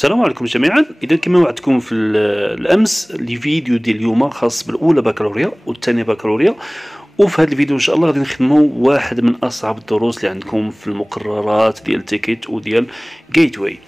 السلام عليكم جميعا اذا كما وعدتكم في ال- الأمس الفيديو ديال اليوم خاص بالأولى بكالوريا والثانية بكالوريا وفي هذا الفيديو إن شاء الله غادي نخدموا واحد من أصعب الدروس اللي عندكم في المقررات ديال Ticket وديال Gateway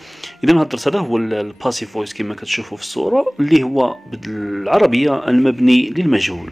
اذا هذا الدرس هذا هو ال passive voice كما كتشوفوا في الصورة اللي هو بالعربية المبني للمجهول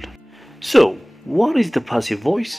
So, what is the passive voice?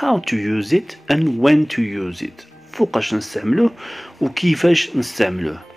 How to use it and when to use it. فوقاش نستعملوه وكيفاش نستعملوه.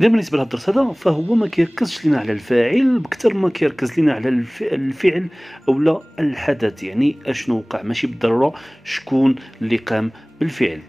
إذا بالنسبة لهذا الدرس هذا فهو ما كيركزش لنا على الفاعل بكثر ما كيركز لنا على الف- الفعل أو لا الحدث. يعني أشنو وقع؟ ماشي بالضرورة شكون اللي قام بالفعل.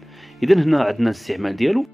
إذا هنا عندنا الاستعمال ديالو.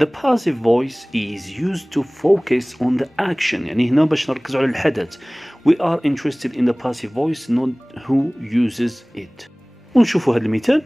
The passive voice is used to focus on the action. يعني هنا باش نركزوا على الحدث. We are interested in the passive voice not who uses it. ونشوفوا هذا المثال.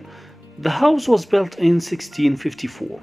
The house was built in 1654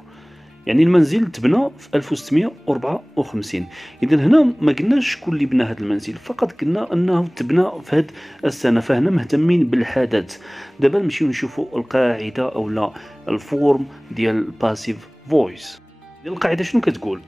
يعني المنزل تبنى في 1654 اذا هنا ما قلناش شكون اللي بنى هذا المنزل فقط قلنا أنه تبنى في هذه السنة فهنا مهتمين بالحدث. دابا نمشيو نشوفوا القاعدة أو لا ال form ديال ال passive voice القاعدة شنو كتقول؟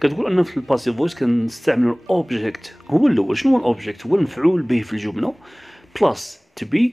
كتقول أن في ال passive voice كنستعملوا ال object هو الأول. شنو هو ال object هو المفعول به في الجملة. plus to be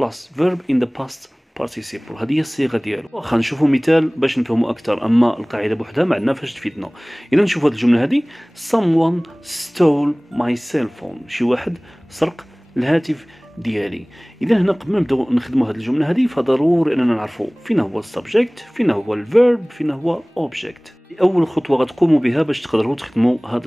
plus verb in the past participle هذه هي الصيغة ديالو. واخا نشوفوا مثال باش نفهموا أكثر أما القاعدة بوحدها ما عندنا فاش تفيدنا. إذا نشوفوا هذه الجملة هذه someone stole my cell phone. شي واحد سرق الهاتف ديالي. إذا هنا قبل ما نبدأو نخدموا هذه الجملة هذه فضروري أننا نعرفوا فين هو ال subject فين هو ال verb فين هو object أول خطوة غتقوموا بها باش تقدروا تخدموا هذا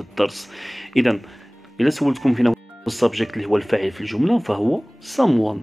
الدرس. إذا إلا سولتكم فين هو ال subject اللي هو الفاعل في الجملة فهو someone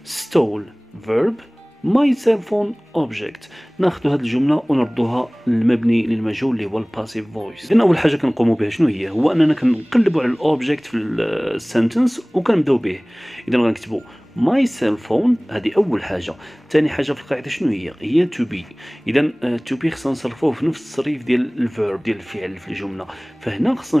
stole verb. My cell phone object. ناخذ هذه الجملة ونردوها للمبني للمجهول اللي هو ال passive voice اذا أول حاجة كنقوموا بها شنو هي؟ هو أننا كنقلبوا على ال object في ال sentence وكنبداو به. إذا غنكتبوا my cell phone هذه أول حاجة. ثاني حاجة في القاعدة شنو هي؟ هي to be. إذا to be خصنا نصرفوه في نفس التصريف ديال ال verb ديال الفعل في الجملة. فهنا خصنا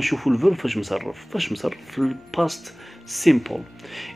نشوفوا ال verb فاش مصرف. فاش مصرف؟ في ال past simple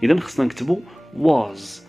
إذا خصنا نكتبوا was.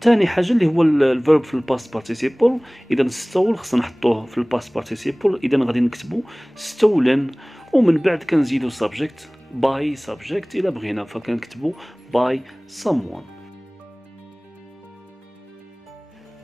ثاني حاجة اللي هو ال verb في ال past participle إذا stole خصنا نحطوه في ال past participle إذا غادي نكتبوا stolen ومن بعد كنزيدوا subject by subject إلا بغينا. فكنكتبوا by someone.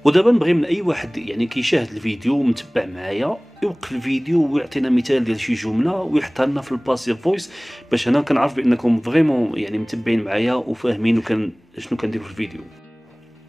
ودابا نبغي من أي واحد يعني كيشاهد الفيديو ومتبع معايا يوقف الفيديو ويعطينا مثال ديال شي جملة ويحطها لنا في ال passive voice باش أنا كنعرف بأنكم vraiment يعني متبعين معايا وفاهمين وكان شنو كنديروا في الفيديو.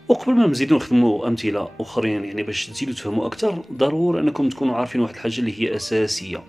وقبل ما نزيدو نخدموا أمثلة أخرين يعني باش تزيدوا تفهموا أكثر ضروري أنكم تكونوا عارفين واحد الحاجة اللي هي أساسية.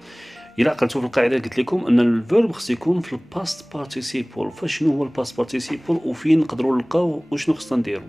إلا عقلتوا في القاعدة قلت لكم أن ال verb خص يكون في ال past participle فشنو هو ال past participle وفين نقدروا نلقاو؟ وشنو خصنا نديرو؟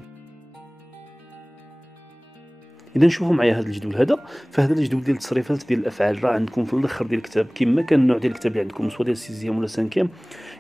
إذا نشوفوا معايا هذا الجدول هذا فهذا الجدول ديال التصريفات ديال الأفعال راه عندكم في الأخر ديال الكتاب. كما كان النوع ديال الكتاب اللي عندكم سواء ديال sixième ولا cinquième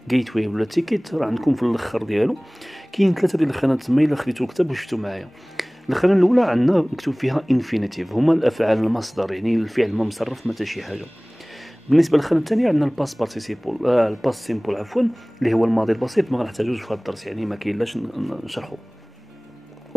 Gateway ولا Ticket راه عندكم في الأخر ديالو. كاين ثلاثة ديال الخانات تما إلا خديتوا الكتاب وشفتوا معايا. الخانة الأولى عندنا مكتوب فيها infinitive هما الأفعال المصدر يعني الفعل ما مصرف ما حتى شي حاجة. بالنسبة للخانة الثانية عندنا ال past participle آه ال past simple عفوا اللي هو الماضي البسيط ما غنحتاجوش في هذا الدرس يعني ما كاين لاش نشرحه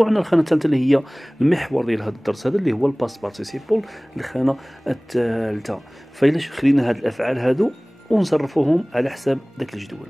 وعندنا الخانة الثالثة اللي هي المحور ديال هذا الدرس هذا اللي هو ال past participle الخانة الثالثة. فإلا خلينا هاد الأفعال هادو ونصرفوهم على حساب ذاك الجدول.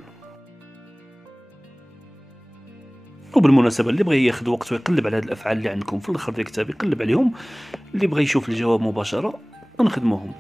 وبالمناسبة اللي بغى ياخذ وقت ويقلب على هاد الأفعال اللي عندكم في الأخر ديال الكتاب يقلب عليهم. اللي بغى يشوف الجواب مباشرة نخدموهم.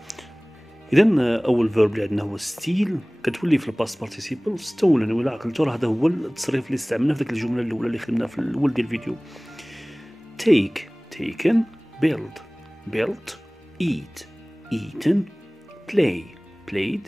اذا أول verb اللي عندنا هو steal كتولي في ال past participle stolen ولا عقلتو راه هذا هو التصريف اللي استعملناه في ذيك الجملة الأولى اللي خدمناها في الأول ديال الفيديو. Take. Taken. Build. Built. Eat. Eaten. Play. Played.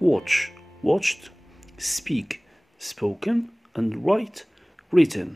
Watch. Watched. Speak. Spoken. And write. Written.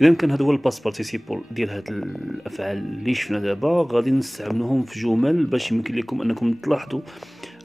إذا كان هذا هو ال past participle ديال هاد الأفعال اللي شفنا دابا غادي نستعملوهم في جمل باش يمكن لكم أنكم تلاحظوا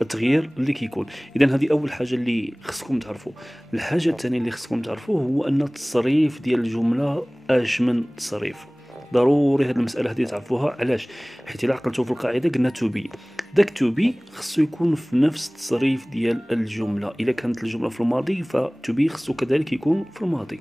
التغيير اللي كيكون. إذا هذه أول حاجة اللي خصكم تعرفوا. الحاجة الثانية اللي خصكم تعرفوه هو أن التصريف ديال الجملة أش من تصريف. ضروري هذه المسألة هذه تعرفوها. علاش؟ حيت إلا عقلتوا في القاعدة قلنا to be داك to be خصو يكون في نفس التصريف ديال الجملة. إلا كانت الجملة في الماضي ف to be خصو كذلك يكون في الماضي.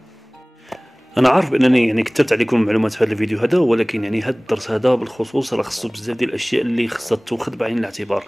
أنا عارف انني يعني كثرت عليكم المعلومات في هذا الفيديو هذا ولكن يعني هذا الدرس هذا بالخصوص راه خصو بزاف ديال الأشياء اللي خصها تاخذ بعين الاعتبار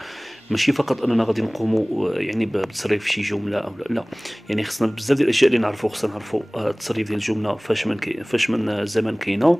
ماشي فقط أننا غادي نقوموا يعني بتصريف شي جملة أو لا, لا. يعني خصنا بزاف ديال الأشياء اللي نعرفوا خصنا نعرفوا التصريف ديال الجملة فاش من كي فاش من زمن كاينة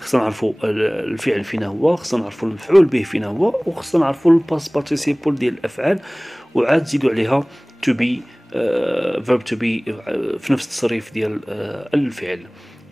خصنا نعرفوا الفعل فين هو خصنا نعرفوا المفعول به فين هو وخصنا نعرفوا ال past participle ديال الأفعال وعاد زيدوا عليها to be verb to be في نفس التصريف ديال uh, الفعل.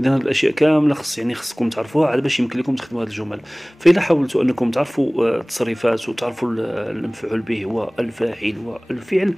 اذا هذه الأشياء كاملة خص يعني خصكم تعرفوها على باش يمكن لكم تخدموا هذه الجمل. فاذا حاولتوا أنكم تعرفوا آه، التصريفات وتعرفوا المفعول به والفاعل والفعل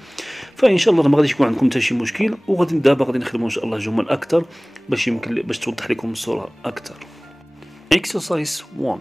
فإن شاء الله ما غاديش يكون عندكم حتى شي مشكل. وغادي دابا غادي نخدموا إن شاء الله جمل أكثر باش يمكن باش توضح لكم الصورة أكثر exercise 1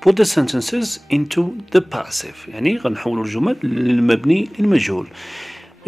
put the sentences into the passive. يعني غنحولوا الجمل للمبني للمجهول.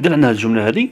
اذا عندنا الجملة هذه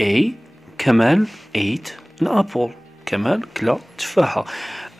A كمال ate an apple كمال كلا تفاحة.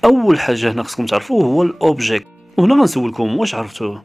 أول حاجة هنا خصكم تعرفوه هو ال object وهنا غنسولكم واش عرفتوه.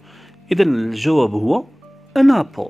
إذا الجواب هو an apple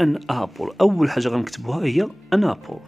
an apple أول حاجة غنكتبوها هي an apple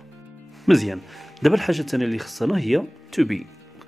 مزيان. دابا الحاجة الثانية اللي خصنا هي to be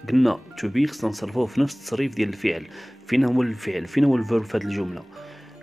قلنا to be خصنا نصرفوه في نفس التصريف ديال الفعل. فين هو الفعل فين هو ال verb في هذه الجملة.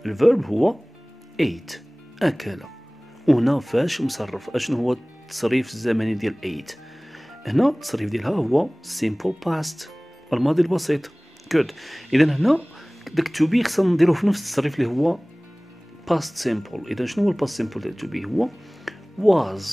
ال verb هو ate أكل. وهنا فاش مصرف؟ أشنو هو التصريف الزمني ديال ate؟ هنا التصريف ديالها هو simple past الماضي البسيط. Good. اذا هنا داك to be خصنا نديرو في نفس التصريف اللي هو past simple. اذا شنو هو ال past simple ديال to be هو was.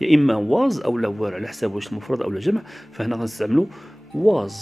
يا إما was أو لا were على حساب واش المفرد أو الجمع فهنا غنستعملو was.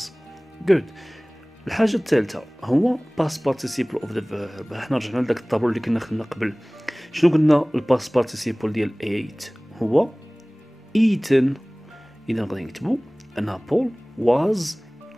Good. الحاجة الثالثة هو past participle of the verb. حنا رجعنا لذاك الطابور اللي كنا خدنا قبل. شنو قلنا؟ ال past participle ديال ate هو eaten. إذا غادي نكتبو an apple was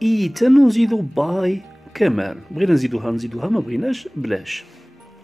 eaten. ونزيدو by كمال. بغينا نزيدوها نزيدوها ما بغيناش بلاش.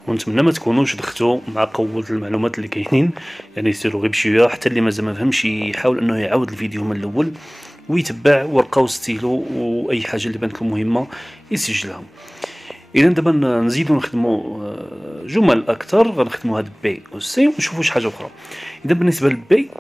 ونتمنى ما تكونوش دختو مع قوة المعلومات اللي كاينين. يعني سيروا غير بشوية حتى اللي مازال ما فهمش يحاول إنه يعاود الفيديو من الأول. ويتبع ورقه وستيلو وأي حاجة اللي بانت مهمه يسجلها. اذا دابا نزيدو نخدمو آه، جمل أكثر غنخدمو هاد B و C ونشوفو شي حاجة أخرى. إذا بالنسبة لل B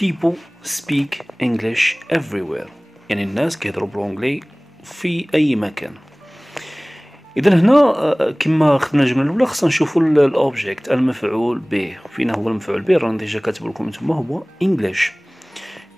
people speak English everywhere. يعني الناس كيهضروا بال anglais في أي مكان. إذا هنا آه، كما خدنا الجملة الأولى خصنا نشوفوا ال object المفعول به. فين هو المفعول به راني déjà كاتب لكم نتوما هو English.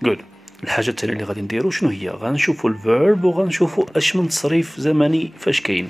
Good. الحاجة الثانية اللي غادي نديرو شنو هي؟ غنشوفوا ال verb وغنشوفوا اش من تصريف زمني فاش كاين.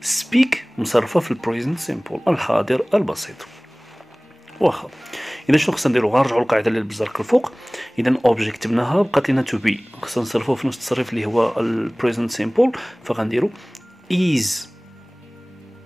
speak مصرفة في ال present simple الحاضر البسيط. واخا. إذا شنو خصنا نديرو؟ غنرجعو للقاعدة اللي بالزرق الفوق. إذا object كتبناها بقات لنا to be خصنا نصرفوه في نفس التصريف اللي هو ال present simple فغنديرو is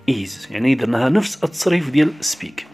is يعني درناها نفس التصريف ديال speak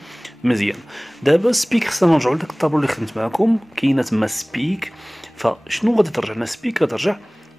مزيان. دابا speak خصنا نرجعو لداك الطابور اللي خدمت معكم كاينة تما speak. فشنو غادي ترجع؟ لنا speak غترجع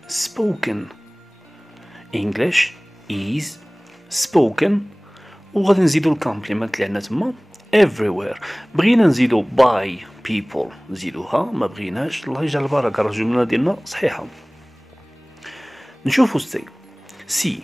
spoken English is spoken وغادي نزيدو ال complement اللي عندنا تما everywhere. بغينا نزيدو by people. نزيدوها. ما بغيناش. الله يجعل البركة. راه الجملة ديالنا صحيحة. نشوفو C C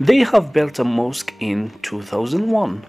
they have built a mosque in 2001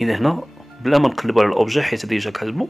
إذا هنا بلا ما نقلبو على ال object حيت déjà كاتبو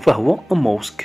فهو mosque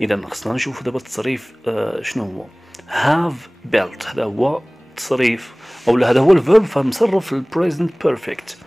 إذا خصنا نشوفو دابا التصريف آه شنو هو؟ Have built. هذا هو التصريف أو هذا هو ال verb فمصرف في ال present perfect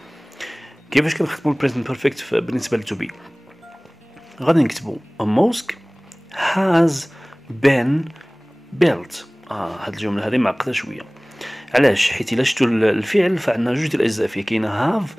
كيفاش كنخدموا ال present perfect بالنسبة ل to be غادي نكتبوا a mosque has been built. آه هاد الجملة هذه معقدة شوية. علاش؟ حيت إلا شفتوا الفعل فعندنا جوج ديال الأجزاء فيه كاينة have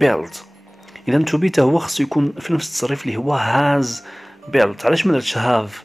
built. إذا to be هو خصو يكون في نفس التصريف اللي هو has built علاش ما درتش have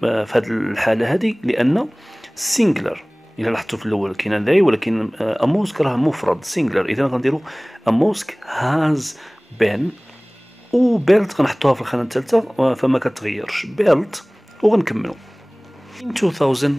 في هذه الحالة هذه لأن singular إلا لاحظتوا في الأول كاين they ولكن a mosque راه مفرد singular إذا غنديروا a mosque has been و built غنحطوها في الخانة الثالثة فما كتغيرش. built وغنكملوا in 2001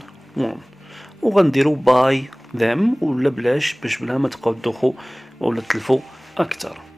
وغنديروا by them ولا بلاش باش بلا ما تبقاو تدوخوا ولا تلفوا أكثر.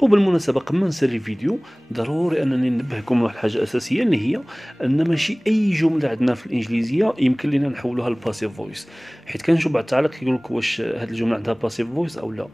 وبالمناسبة قبل ما نسالي الفيديو ضروري أنني ننبهكم لواحد الحاجة أساسية اللي هي أن ماشي أي جملة عندنا في الإنجليزية يمكن لنا نحولوها ل passive voice حيت كنشوف بعض التعليق كيقول لك واش هاد الجملة عندها passive voice أو لا.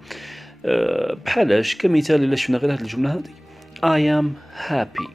أه بحالاش كمثال إلا شفنا غير هاد الجملة هادي. I am happy.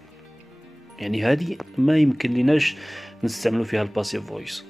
يعني هذه ما يمكن لناش نستعملوا فيها ال passive voice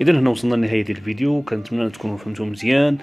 اذا هنا وصلنا لنهاية الفيديو. كنتمنى تكونوا فهمتوا مزيان.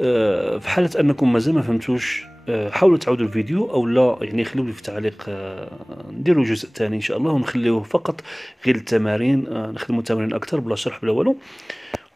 آه، في حالة أنكم مازال ما فهمتوش آه، حاولوا تعودوا الفيديو أو لا يعني خليو لي في التعليق آه، نديروا جزء ثاني إن شاء الله ونخليوه فقط غير التمارين نخدموا التمارين أكثر بلا شرح بلا والو.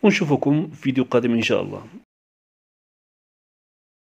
ونشوفكم في فيديو قادم إن شاء الله.